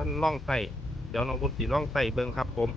บ้านล่องใส่เดี๋ยวน้องบุญสีล่องใส่เบิ้งครับผม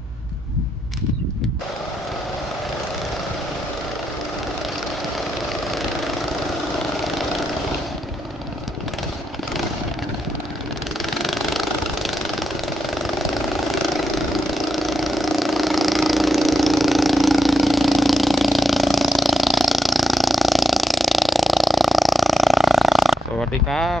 ครับ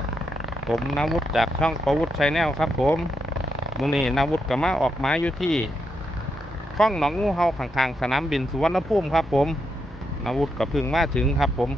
ผมนาวุฒิจากช่องประวุฒิชัยแนลครับ ผมมื่อนี้นาวุฒิกับมาออกหมาอยู่ที่ฟ้องหนองงูเห่าข้างๆสนามบินสุวรรณภูมิครับ ผมนาวุฒิกับพึ่งมาถึงครับ ผม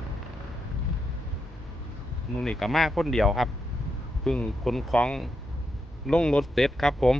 มื่อนี้กับมาคนเดียวครับพึ่งขนของลงรถเสร็จครับ ผม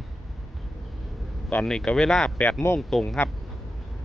ตอนนี้ก็เวลาแปดโมงตรงครับ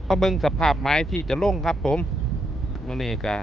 ก็เบิ่งสภาพไม้ที่จะลงครับ ผมมื่อนี้ก็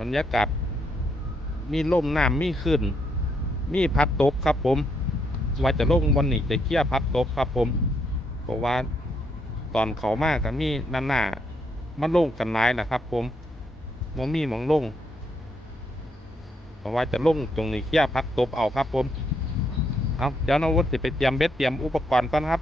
บรรยากาศ มีลมน้ำมีขึ้น มีพัดตกครับผมว่าจะลงวันนี้จะเคลียร์พัดตกครับผม เพราะว่าตอนเขามากกับมีนันหน้ามันลงกันหลายนะครับผมมันมีมองลงเพราะว่าจะลงตรงนี้เคลียร์พัดตกเอาครับผม เอาเดี๋ยวนวัดสิไปเตรียมเบ็ดเตรียมอุปกรณ์ก่อนครับ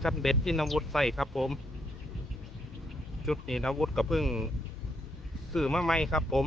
จุดคันเบ็ดที่นวุฒิใส่ครับ ผมจุดนี้นวุฒิก็เพิ่งซื้อมาใหม่ครับ ผม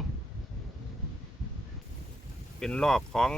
เป็นลอกของ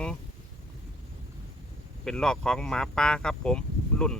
เป็นลอกของหมาป่าครับ ผม รุ่น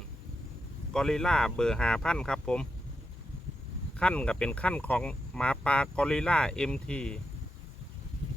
กอริล่าเบอร์หาพันครับ ผมขั้นก็เป็นขั้นของหมาป่ากอริลล่าเอ็มที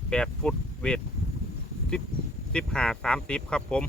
แปดฟุตเวทสิบสิบหาสามสิบครับผม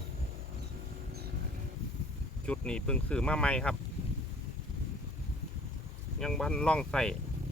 จุดนี้เพิ่งซื้อมาใหม่ครับ ยังบ้านล่องใส่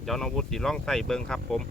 เดี๋ยวนาวุฒิสีล่องใส่เบิงครับผม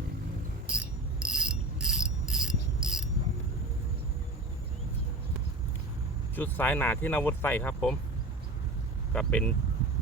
ชุดสายหนาที่นาวุฒิใส่ครับ ผม ก็เป็น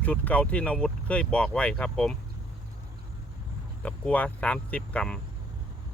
ชุดเก่าที่นาวุฒิเคยบอกไว้ครับ ผมตะกัวสามสิบกรัม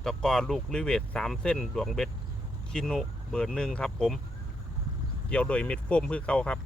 ตะกอลูกลิเวทสามเส้นดวงเบ็ดชิโนเบอร์หนึ่งครับ ผม เกี่ยวโดยเม็ดโฟมเพื่อเก่าครับ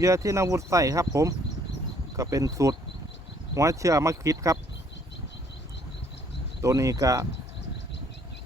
เหยื่อที่นาวุธใส่ครับผม ก็เป็นสูตรหัวเชื่อมะคิดครับ ตัวนี้ก็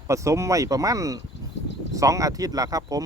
ผสมไว้ประมาณสองอาทิตย์ละครับผม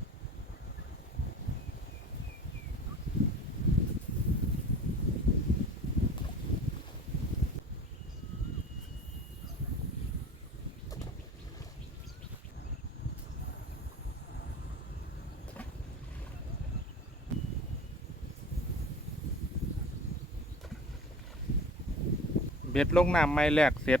เบ็ดลงน้ำไม่แรกเสร็จ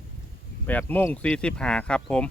แปดโมงสี่สิบห้าครับผม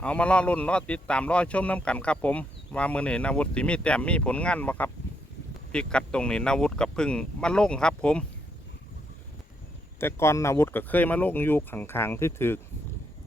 เอามาล่อรุ่นล่อติดตามล่อชมน้ำกันครับผม ว่ามือนี่นาวุฒิสิมีแต้มมีผลงานบ่ครับพิกัดตรงนี้นาวุฒิกับพึ่งมาลงครับผม แต่ก่อนนาวุฒิก็เคยมาลงอยู่ขังๆที่ถือ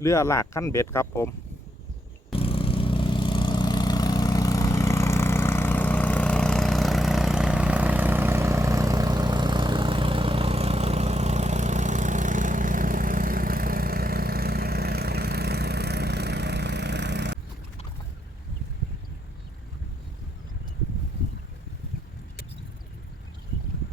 เรือลากขั้นเบ็ดครับผม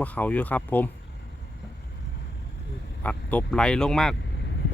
บ่เขาอยู่ครับ ผม ปักตบไหลลงมาก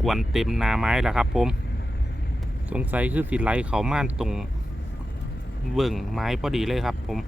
กวนเต็มนาไม้แล้วครับ ผม สงสัยคือสิไหลเขาม่านตรงเบิ่งไม้พอดีเลยครับ ผม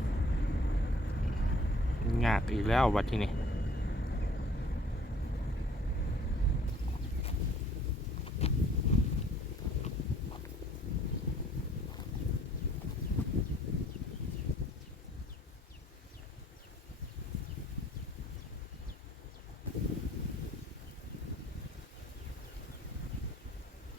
ยากอีกแล้ววัดที่นี่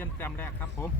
เทียนแต้มแรกครับผม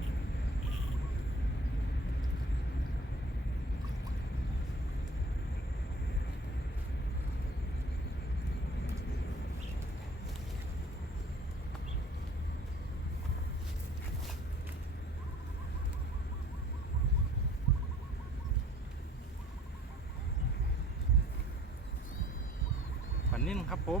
นิ่งครับผม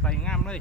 ใส่งามเลย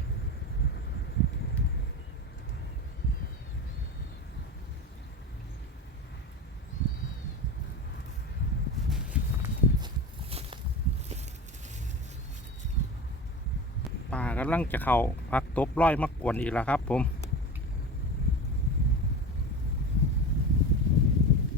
ป่ากำลังจะเข้าพักตบร้อยมากวนอีกแล้วครับผม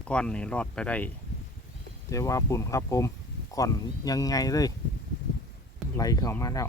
ก้อนนี่รอดไปได้แต่ว่าปุ่นครับผมก่อนยังไงเลย ไหลเข้ามาแล้ว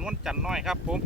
นวลจันน้อยครับผม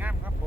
งามครับผ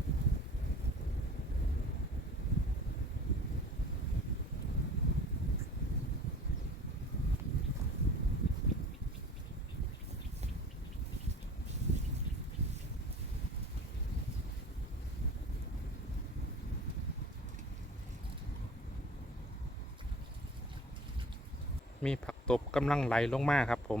มีผักตบกำลังไหลลงมาครับผม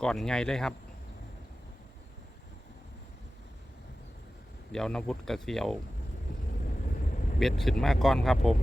ก่อนไงเลยครับ เดี๋ยวนวุฒิกระเสียวเบ็ดขึ้นมาก่อนครับผม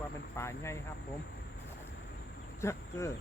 ว่าเป็นป่าใหญ่ครับผมจักเกอร์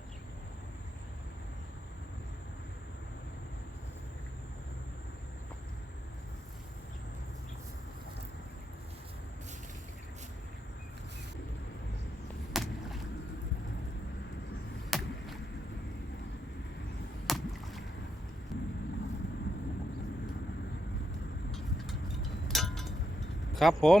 ครับผม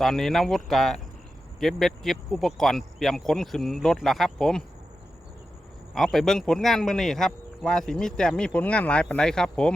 ตอนนี้น้ำวุฒกะเก็บเบ็ดเก็บอุปกรณ์เตรียมค้นขึ้นรถแล้วครับ ผม เอาไปเบิ่งผลงานมือนี้ครับ ว่าสิมีแต้มมีผลงานหลายปานใดครับ ผม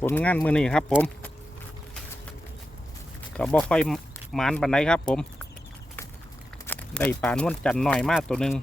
ผลงานมือนี้ครับผมก็บ่ค่อยหมานปันไดครับผม ได้ปลานวลจันหน่อยมากตัวหนึ่ง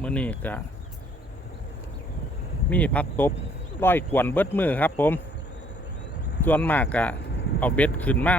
มือนี้ก็มีพักตบร้อยกวนเบิดมือครับผม ส่วนมากก็เอาเบ็ดขึ้นมา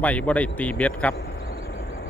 ไว้บ่ได้ตีเบ็ดครับ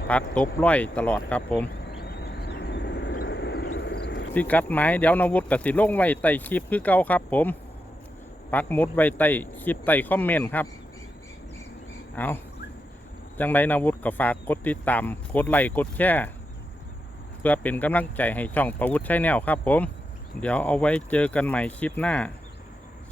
พักตบร้อยตลอดครับผม พิกัดหมายเดี๋ยวนวุฒิกสิลงไว้ใต้คลิปคือเก่าครับ ผมปักมุดไว้ใต้คลิปใต้คอมเมนต์ครับ เอาจังไรนวุฒิก็ฝากกดติดตามกดไลค์กดแชร์เพื่อเป็นกำลังใจให้ช่องประวุฒิใช้แนวครับ ผม เดี๋ยวเอาไว้เจอกันใหม่คลิปหน้า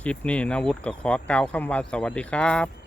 คลิปนี้นวุฒิก็ขอกล่าวคำว่าสวัสดีครับ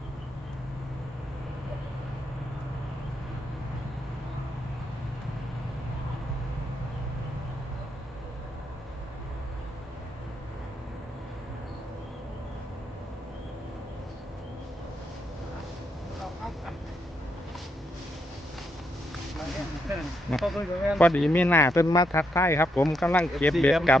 พอดีมีหน้าเพิ่นมาทักทายครับ ผมกำลังเก็บเบ็ดกับ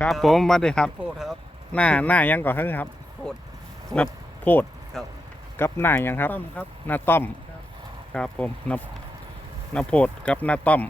ครับ ผมมาเลยครับ โพดครับหน้าหน้ายังก่อนครับโพดนับโพดครับ กับหน้ายังครับ ต้อมครับ หน้าต้อมครับครับผมหน้าหน้าโพดกับหน้าต้อม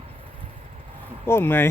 โอ้เมื่อย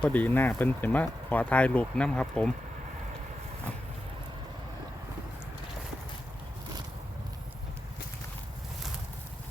พอดีหน้าเป็นเสียมาขอถ่ายรูปน้ำครับ ผม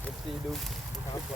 เอฟซีดู ครับไป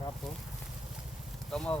ครับผมต้อมเอา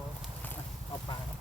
เอาปลาครับ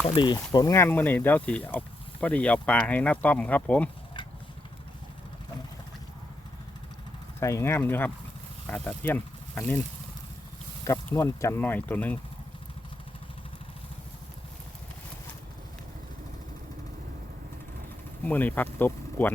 พอดีผลงานมื่อนี้เดี๋ยวสิเอาพอดีเอาปลาให้หน้าต้อมครับผม ใส่งามอยู่ครับปลาตะเพียนปลานิ่นกับนวลจันทร์หน่อยตัวหนึ่ง มื่อนี้พักตบกวน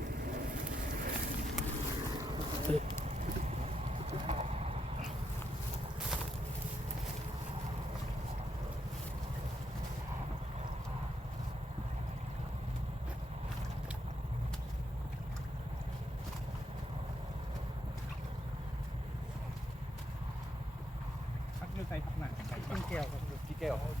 พักอยู่ใส่พักหนังใส่พี่แก้วครับพี่แก้วนี่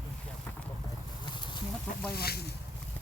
มันตกใบวัน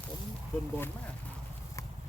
ผมโดนโดนมาก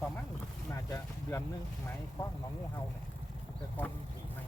ประมาณน่าจะเดือนนึงไหมคล้องหน้องงูเห่าเนี่ยจะคล้องผีไหม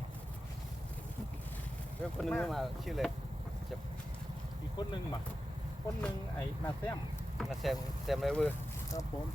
เรื่องคนนึงมาชื่ออะไรอีกคนนึงมาคนนึงไอ้นาแซมมาแซมแซมไรเวอร์ครับผม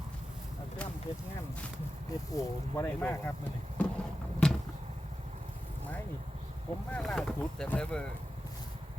นาแซมเพชรงานเพชรโอ้บ่ได้มากครับนี่ไม้นี่ผมมาล่าสุดแซมไรเวอร์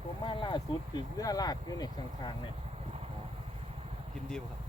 ผมมาล่าสุดถึงเรือลากอยู่เนี่ยข้างๆเนี่ย กินดีครับ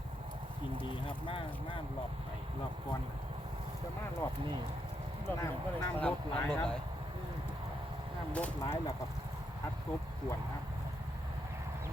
กินดีครับมามารอบไปรอบก่อนจะมารอบนี้น้ำน้ำลดหลายน้ำลดคหรับลายน้ำลดหลายแล้วก็พัดตบกวนครับ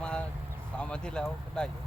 มาสามวันที่แล้วก็ได้อยู่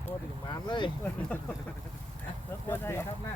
โคตรถึงมานเลยสวัสดีครับน้า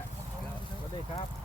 สวัสดีครับ